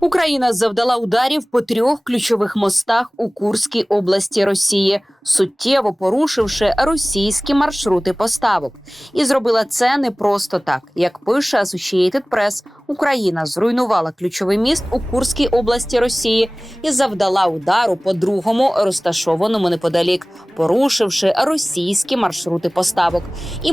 Україна завдала ударів по трьох ключових мостах у Курській області Росії, суттєво порушивши російські маршрути поставок. І зробила це не просто так. Як пише Associated Press, Україна зруйнувала ключовий міст у Курській області Росії і завдала удару по другому, розташованому неподалік, порушивши російські маршрути поставок і,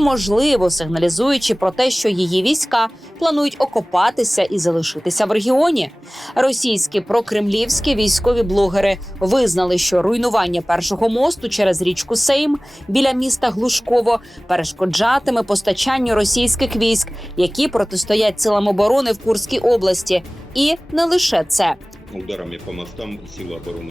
можливо, сигналізуючи про те, що її війська планують окопатися і залишитися в регіоні. Російські прокремлівські військові блогери визнали, що руйнування першого мосту через річку Сейм біля міста Глушково перешкоджатиме постачанню російських військ, які протистоять силам оборони в Курській області. І не лише це. ударами по мостам силы обороны.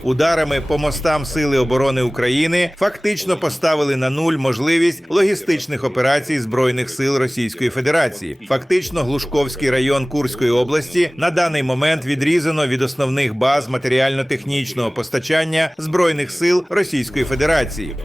Ударами по мостам Сили оборони України фактично поставили на нуль можливість логістичних операцій збройних сил Російської Федерації. Фактично, Глушковський район Курської області на даний момент відрізано від основних баз матеріально-технічного постачання збройних сил Російської Федерації.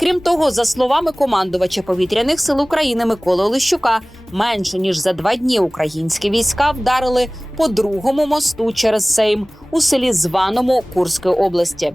Крім того, за словами командувача повітряних сил України Миколи Олещука, менше ніж за два дні українські війська вдарили по другому мосту через Сейм у селі Званому Курської області.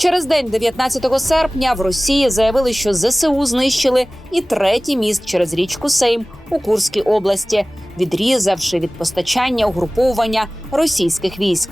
Через день, 19 серпня, в Росії заявили, що ЗСУ знищили і третій міст через річку Сейм у Курській області, відрізавши від постачання угруповування російських військ.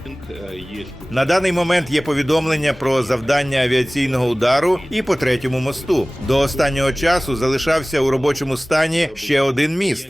На даний момент є повідомлення про завдання авіаційного удару і по третьому мосту. До останнього часу залишався у робочому стані ще один міст.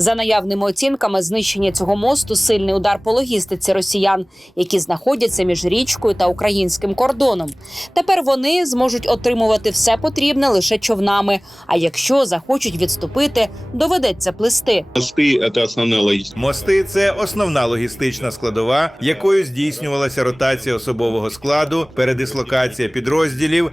За наявними оцінками, знищення цього мосту сильний удар по логістиці росіян, які знаходяться між річкою та українським кордоном. Тепер вони зможуть отримувати все потрібне лише човнами. А якщо захочуть відступити, доведеться плисти. Мосты это основная логистика. Мости це основна логістична складова, якою здійснювалася ротація особового складу, передислокація підрозділів,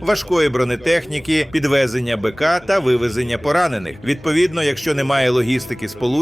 важкої бронетехніки, підвезення БК та вивезення поранених. Відповідно, якщо немає логістики сполучення,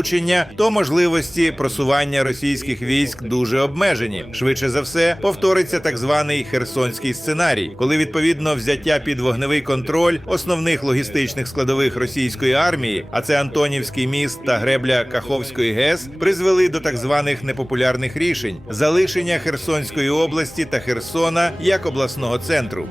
то можливості просування російських військ дуже обмежені. Швидше за все, повториться так званий херсонський сценарій, коли відповідно взяття під вогневий контроль основних логістичних складових російської армії, а це Антонівський міст та гребля Каховської ГЕС, призвели до так званих непопулярних рішень залишення Херсонської області та Херсона як обласного центру.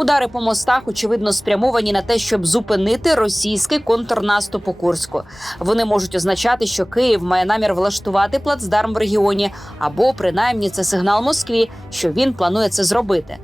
Удари по мостах очевидно спрямовані на те, щоб зупинити російський контрнаступ у Курську. Вони можуть означати, що Київ має намір влаштувати плацдарм в регіоні, або принаймні це сигнал Москві, що він планує це зробити.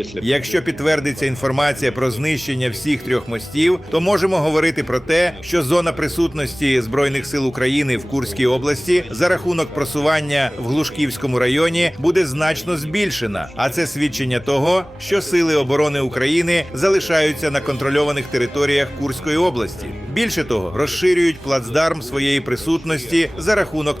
Якщо підтвердиться інформація про знищення всіх трьох мостів, то можемо говорити про те, що зона присутності збройних сил України в Курській області за рахунок просування в Глушківському районі буде значно збільшена. А це свідчення того, що сили оборони України залишаються на контрольованих територіях Курської області. Більше того, розширюють плацдарм своєї присутності за рахунок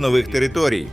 нових територій.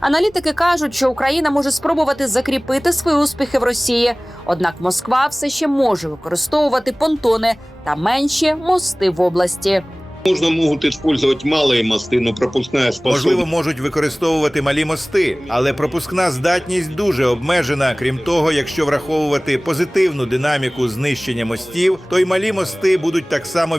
Аналітики кажуть, що Україна може спробувати закріпити свої успіхи в Росії. Однак Москва все ще може використовувати понтони та менші мости в області. Можно могут использовать малые мосты, но пропускная способность... Можливо, можуть використовувати малі мости, але пропускна здатність дуже обмежена. Крім того, якщо враховувати позитивну динаміку знищення мостів, то й малі мости будуть так само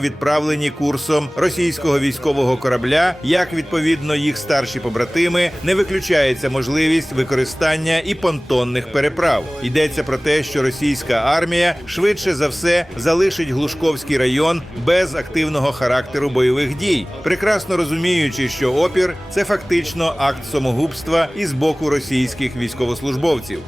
відправлені курсом російського військового корабля, як відповідно їх старші побратими, не виключається можливість використання і понтонних переправ. Йдеться про те, що російська армія швидше за все залишить Глушковський район без активного характеру бойових дій, прекрасно розуміючи, що опір це фактично акт самогубства із боку російських військовослужбовців.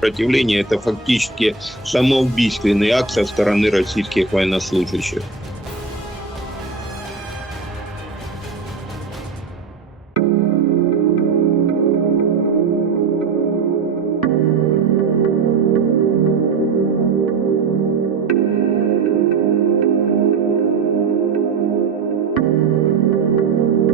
Сопротивление это фактически самоубийственный акт со стороны российских военнослужащих.